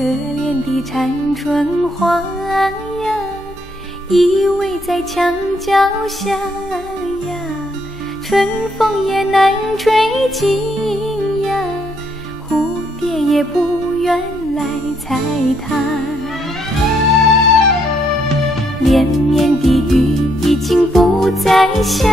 可怜的残春花呀，依偎在墙角下呀，春风也难吹进呀，蝴蝶也不愿来采它。连绵的雨已经不再下，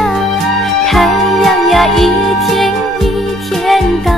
太阳呀一天一天大。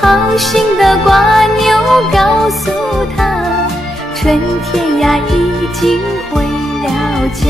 好心的挂念告诉他，春天呀已经回了家。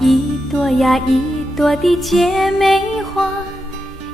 一朵呀一朵的姐妹花，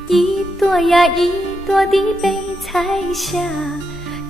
一朵呀一朵的被采下，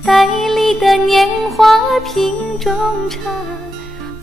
袋里的年华瓶中茶。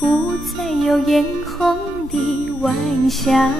不再有嫣红的晚霞，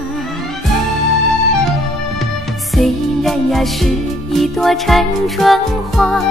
虽然呀是一朵残春花，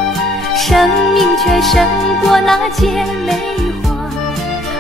生命却胜过那姐妹花。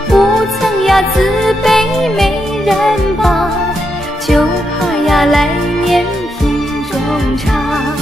不曾呀自卑没人把，就怕呀来年瓶中茶。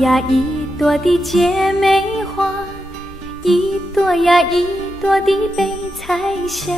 呀，一朵的姐妹花，一朵呀，一朵的被采下，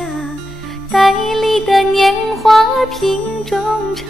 袋里的年华瓶中茶，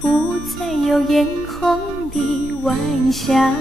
不再有嫣红的晚霞。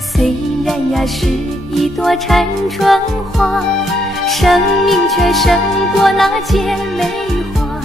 虽然呀是一朵残春花，生命却胜过那姐妹花，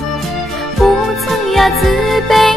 不曾呀自卑。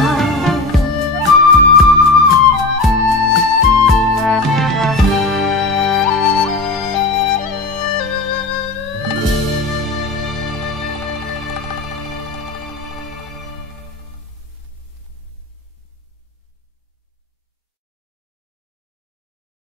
heart.